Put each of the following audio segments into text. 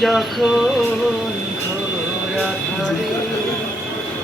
যখন ঘোরা ধরে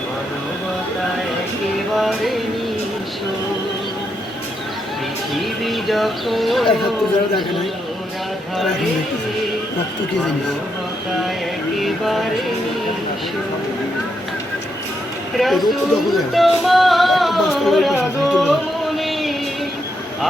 মানবতা একেবারে নিঃস্ব পৃথিবী যখন ঘোরা ধরে মানবতা একেবারে রসুল তোমার আগমনে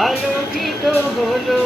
আলোকিত হলো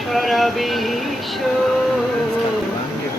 সারা বিশ্ব।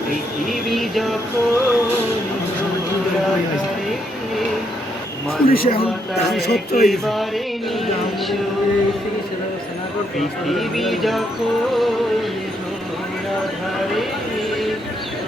পৃথিবী যখন পুলিশে এখন এখন সত্য গেছে। একেবারে নিঃস্ব। পৃথিবী যখন ঘোরাঘরে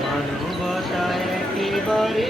মানবতা একেবারে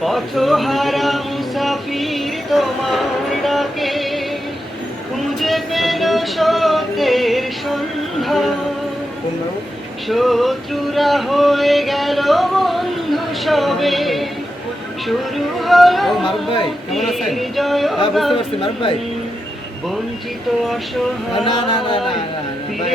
পথহারা মুসাফির তোমার ডাকে, খুঁজে পেল সত্যের সন্ধ্যা শত্রুরা হয়ে গেল বন্ধু সবে। শুরু হলো মারুফ ভাই, কেমন আছেন? হ্যাঁ, বুঝতে পারছি, মারুফ ভাই। বঞ্চিত অসহায় না না না না না ভাই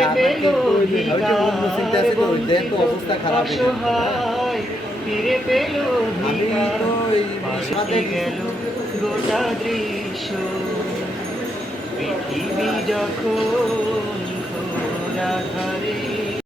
চিন্তা আছে তো অবস্থা খারাপ হয়ে অসহায় ফিরে পেল আমি তো এই সাথে গেল গোটা দৃশ্য। পৃথিবী যখন ধরে